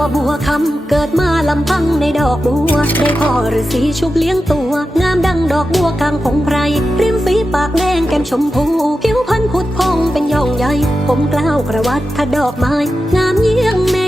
ว่าบัวคำเกิดมาลำพังในดอกบัว ได้พ่อฤาษีชุบเลี้ยงตัว งามดังดอกบัวกลางผงไพรริมฝีปากแดงแก้มชมพูผิวพรรณผุดพองเป็นย่องใหญ่ ผมกล้าวกระวัดทัดดอกไม้ งามเยี่ยงแม่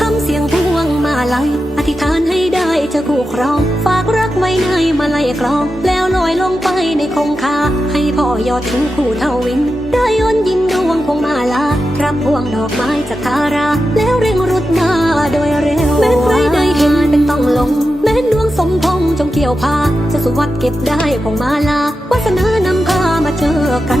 ลัยอธิษฐานให้ได้เจะคู่ครอง ฝากรักไว้ในมาลัยกลอง แล้วลอยลงไปในคงคา ให้พ่อยอดถึงคู่เท่าวิน ได้ยนยิงดวงพวงมาลารับพวงดอกไม้จากทารา แล้วเร่งรุดมาโดยเร็วแม้ใครได้เห็นเป็นต้องหลง แม้ดวงสมพงษ์จงเกี่ยวพา จะสุวัดเก็บได้พวงมาลาวาสนานำพามาเจอกัน